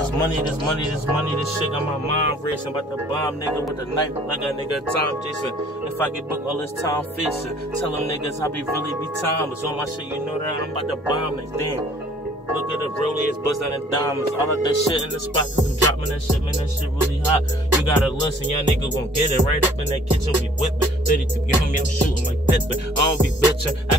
this money, this money, this money, this shit got my mind racing. About to bomb nigga with a knife like a nigga Tom Jason. If I get booked all this time fishing, tell them niggas I be really be timeless. On my shit, you know that I'm about to bomb it. Damn. Look at the rollie, it's bustin' in diamonds. All of that shit in the spot, cause I'm dropping that shit, man, that shit really hot. You gotta listen, y'all nigga gon' get it right up in that kitchen, we whippin'. 32 on me, I'm shooting like Pippen. I don't be bitchin', I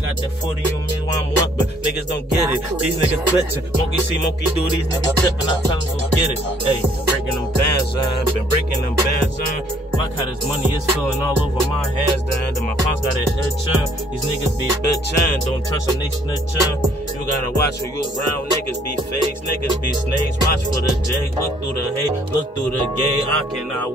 got that 40 on me while I'm limpin'. Niggas don't get it, these niggas bitchin'. Monkey see, monkey do, these niggas tippin'. I tell them go get it. Hey, breaking them bands, uh, been breaking them bands, uh. Like how this money is feeling all over my hands, down. Then my pops got it itchin'. These niggas be bitchin', don't trust them, they snitchin'. You gotta watch who you around. Niggas be fakes, niggas be snakes. Watch for the Jake, look through the hate, look through the gay. I cannot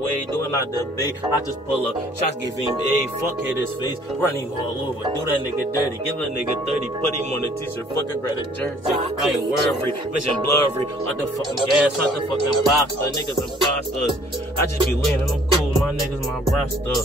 wait, doing not debate. I just pull up, shots give him a fuck hit his face, run him all over. Do that nigga dirty, give a nigga 30, put him on the t-shirt, fucking grab a jersey. I ain't worried, vision blurry, like the fucking gas, like the fucking pasta. Niggas imposters. I just be leaning, I'm cool, my niggas my roster.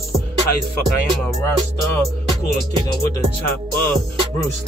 How you fuck I am a roster? Cool and kicking with the chopper. Bruce